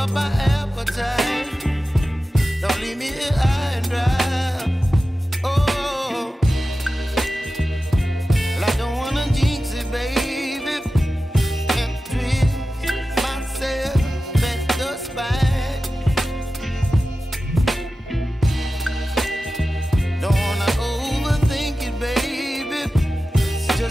up my appetite.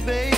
Baby.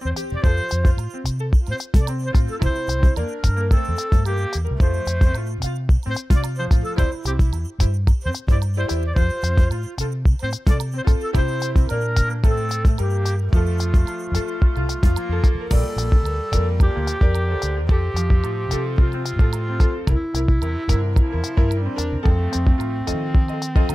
Bye.